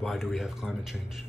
Why do we have climate change?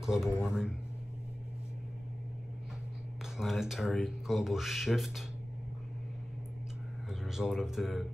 Global warming, planetary global shift as a result of the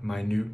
minute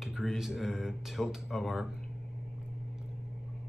degrees uh, tilt of our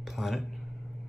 planet,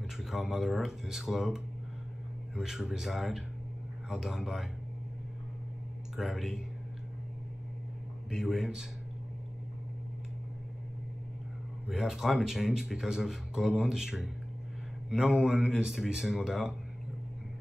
which we call Mother Earth, this globe in which we reside, held on by gravity, B waves. We have climate change because of global industry. No one is to be singled out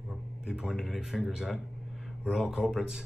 or be pointed any fingers at. We're all culprits.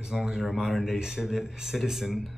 As long as you're a modern day citizen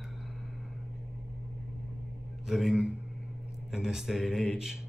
living in this day and age,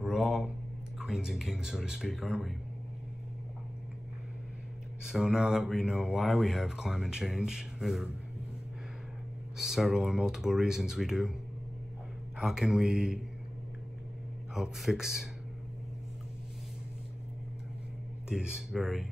we're all queens and kings, so to speak, aren't we? So now that we know why we have climate change, several or multiple reasons we do, how can we help fix these very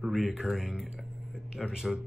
reoccurring, ever so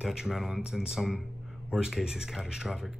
detrimental and in some worst cases catastrophic?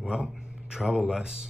Well, travel less,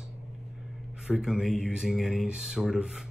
frequently using any sort of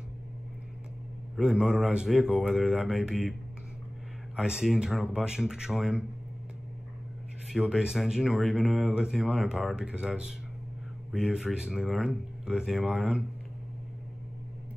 really motorized vehicle, whether that may be IC, internal combustion, petroleum, fuel-based engine, or even a lithium-ion powered, because as we have recently learned, lithium-ion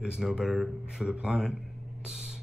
is no better for the planet, it's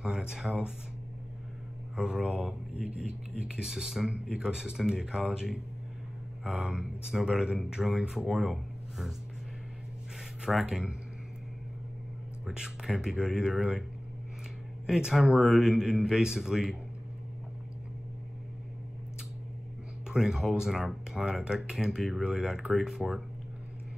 planet's health, overall e e ecosystem, ecosystem, the ecology. Um, it's no better than drilling for oil or fracking which can't be good either, really. Anytime we're in invasively putting holes in our planet, that can't be really that great for it,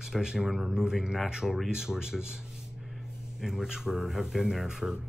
especially when we're moving natural resources in which we have been there for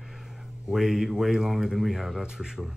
way, way longer than we have, that's for sure.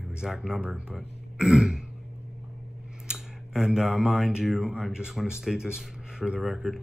The exact number, but. and uh, mind you, I just want to state this for the record.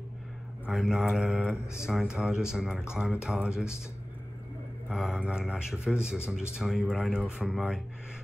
I'm not a Scientologist, I'm not a climatologist, uh, I'm not an astrophysicist. I'm just telling you what I know from my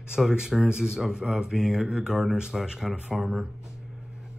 self-experiences of, of being a, gardener slash kind of farmer,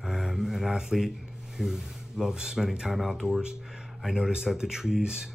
um, an athlete who loves spending time outdoors. I noticed that the trees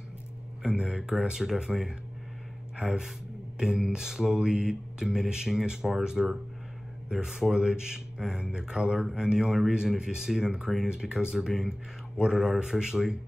and the grass are definitely have been slowly diminishing as far as their their foliage and their color. And the only reason if you see them green is because they're being watered artificially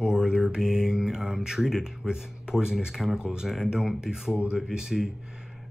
or they're being um, treated with poisonous chemicals. And, and, don't be fooled if you see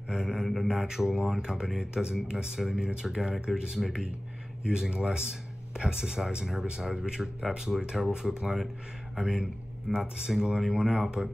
a, a natural lawn company, it doesn't necessarily mean it's organic. They're just maybe using less pesticides and herbicides, which are absolutely terrible for the planet. I mean, not to single anyone out, but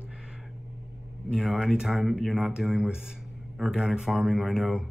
you know, anytime you're not dealing with organic farming, I know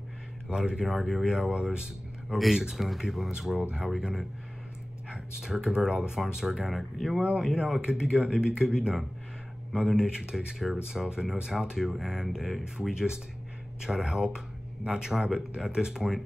a lot of you can argue, yeah, well, there's over Eight. six billion people in this world. How are we going to to convert all the farms to organic. You, well, you know, it could be good. It could be done. Mother Nature takes care of itself and knows how to. And if we just try to help, not try, but at this point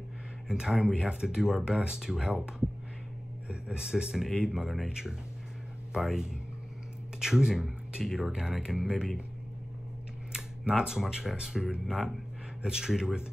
in time, we have to do our best to help, assist and aid Mother Nature by choosing to eat organic and maybe not so much fast food, not that's treated with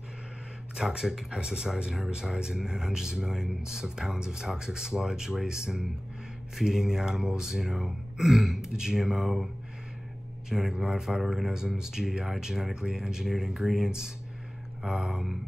toxic pesticides and herbicides and, and, hundreds of millions of pounds of toxic sludge waste and feeding the animals, you know, GMO, genetically modified organisms, GEI, genetically engineered ingredients, um,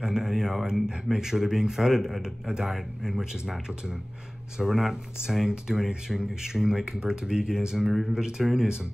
and, and, you know, and make sure they're being fed a, a, diet in which is natural to them. So we're not saying to do anything extreme like convert to veganism or even vegetarianism.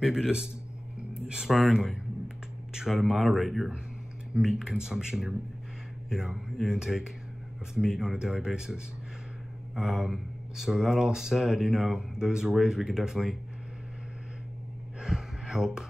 Maybe just sparingly, try to moderate your meat consumption, your, you know, your intake of meat on a daily basis. Um, so that all said, you know, those are ways we can definitely help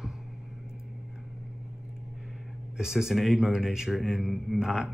assist and aid Mother Nature in not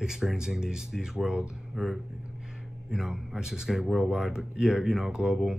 experiencing these these world or you know I was just gonna worldwide, but yeah, you know, global,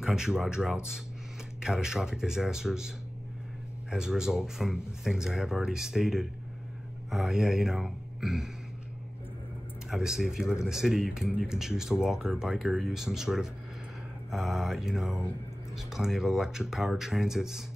countrywide droughts, catastrophic disasters, as a result from things I have already stated. Uh, yeah, you know, obviously if you live in the city, you can you can choose to walk or bike or use some sort of, uh, you know, There's plenty of electric powered transits.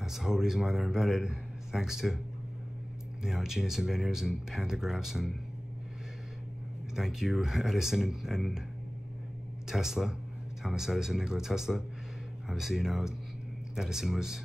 That's the whole reason why they're invented, thanks to you know Genius inventors and pantographs and thank you Edison and, and Tesla, Thomas Edison, Nikola Tesla. Obviously, you know Edison was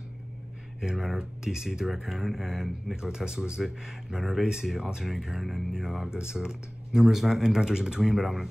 the inventor of DC direct current, and Nikola Tesla was the inventor of AC alternating current. And you know, there's uh, numerous inventors in between, but I'm gonna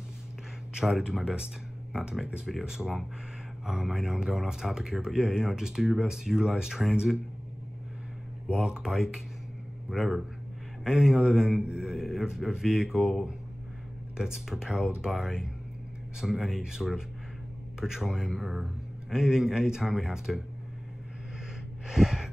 try to do my best not to make this video so long. Um, I know I'm going off topic here, but yeah, you know, just do your best to utilize transit, walk, bike, whatever. Anything other than a, a vehicle that's propelled by some any sort of petroleum or anything, anytime we have to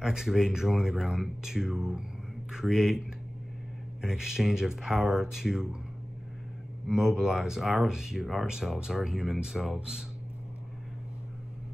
excavate and drill in the ground to create an exchange of power to mobilize our ourselves, our human selves,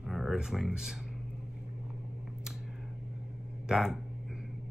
our earthlings. That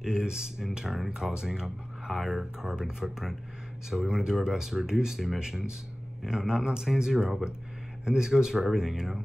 is in turn causing a higher carbon footprint. So we want to do our best to reduce the emissions. You know, not not saying zero, but and this goes for everything, you know.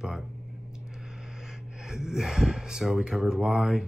But so we covered why,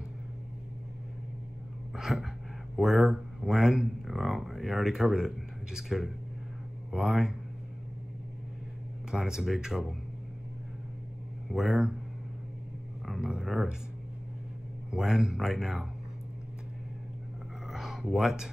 where, when. Well, you already covered it. I just kidding. Why? Planet's in big trouble. Where? Our Mother Earth. When? Right now. Uh, what?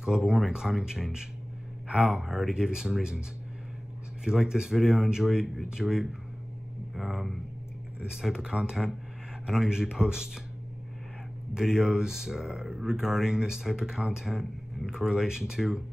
Global warming, climate change. How? I already gave you some reasons. If you like this video, enjoy enjoy um, this type of content. I don't usually post videos uh, regarding this type of content in correlation to,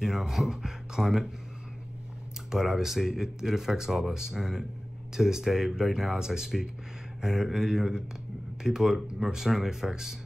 you know, climate. But obviously, it, it affects all of us, and it, to this day, right now as I speak, and it, you know, the people it most certainly affects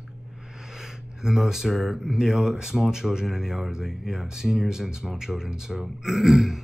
the most are the small children and the elderly. Yeah, seniors and small children. So,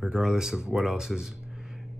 regardless of what else is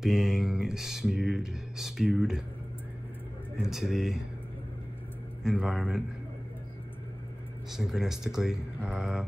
being spewed, spewed into the environment synchronistically. Uh,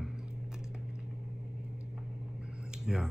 yeah,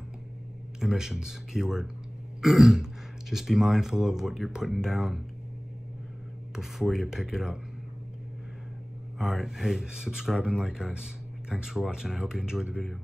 emissions, keyword. Just be mindful of what you're putting down before you pick it up. All right, hey, subscribe and like, guys. Thanks for watching. I hope you enjoyed the video.